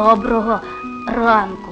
Доброго ранку.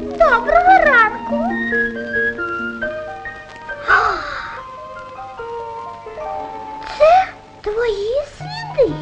Доброго ранку. Це твої сліди.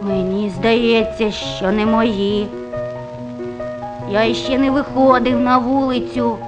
Мені здається, що не мої. Я ще не виходив на вулицю.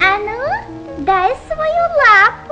Ану, дай свою лапу.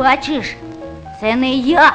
Бачиш, це не я.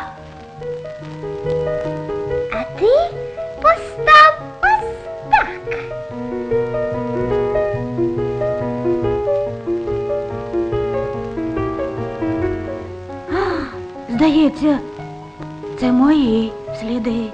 А ти постав ось так. Здається, це мої сліди.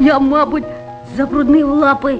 Я, мабуть, забруднив лапи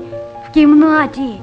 в кімнаті.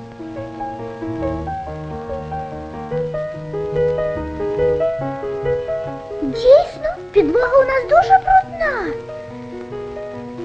Підлога у нас дуже брудна.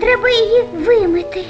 Треба її вимити.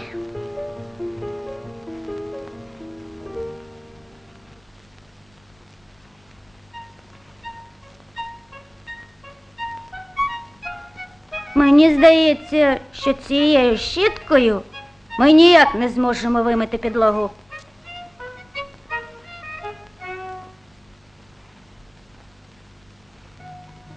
Мені здається, що цією щіткою ми ніяк не зможемо вимити підлогу.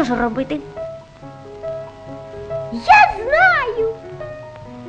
Що ж робити? Я знаю.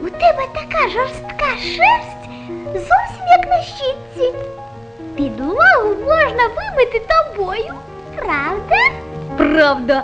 У тебе така жорстка шерсть, зовсім як на щітці. Підлогу можна вимити тобою, правда? Правда.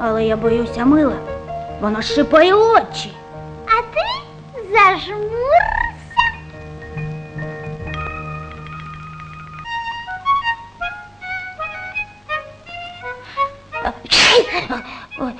Але я боюся мила. Воно шипає очі. А ти зажмурся. Ой,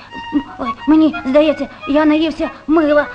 ой, мені здається, я наївся мила.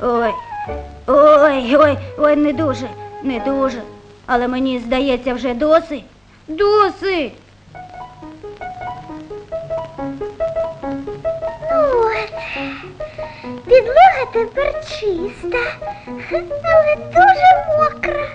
Ой, ой, ой, ой, не дуже, не дуже. Але мені здається, вже досить. Досить. Ну підлога тепер чиста, але дуже мокра.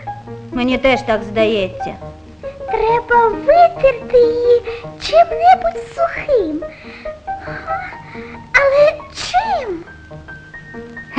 Мені теж так здається. Треба витерти її чим-небудь сухим.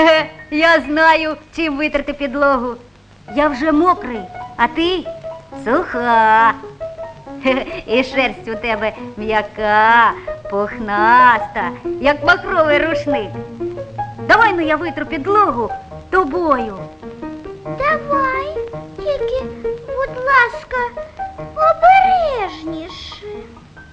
Хе-хе, я знаю, чим витерти підлогу. Я вже мокрий, а ти суха. Хе-хе, І шерсть у тебе м'яка, пухнаста, як махровий рушник. Давай ну я витру підлогу тобою. Давай, тільки, будь ласка, обережніше.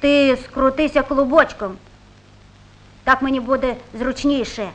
Ти скрутися клубочком. Так мені буде зручніше.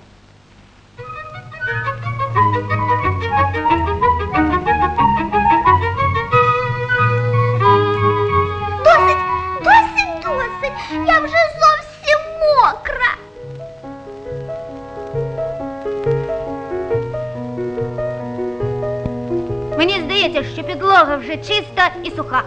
Досить, досить, досить. Я вже зовсім мокра. Мені здається, що підлога вже чиста і суха.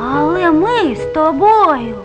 Але ми з тобою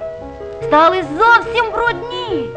стали зовсім брудні.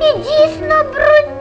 І дійсно брудні.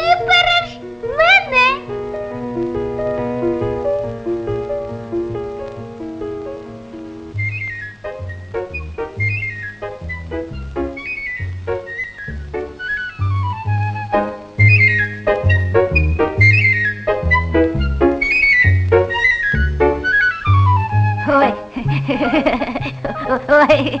Ой.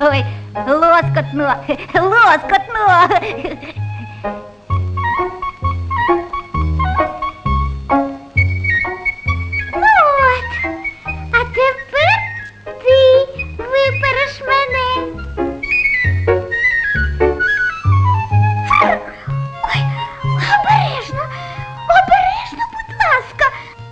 Ой. Лоскотно. Лоскотно.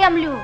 Землю.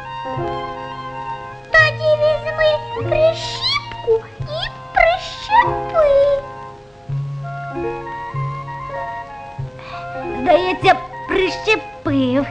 Тоді візьми прищіпку і прищепи. Здається, прищепив.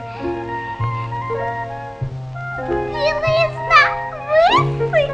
Білизна висить,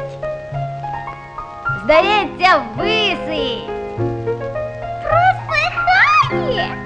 Здається, висить. просихає.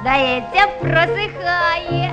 Здається, просихає.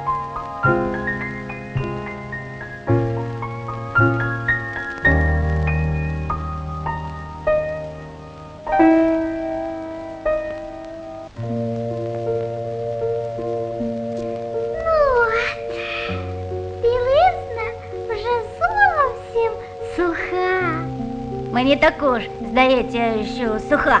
Мені також здається, що суха.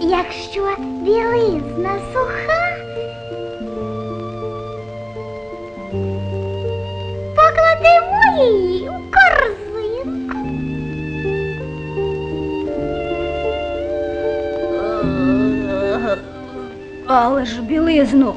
Якщо білизна суха, покладемо її у корзинку. Але ж білизну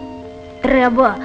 треба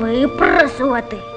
випрасувати.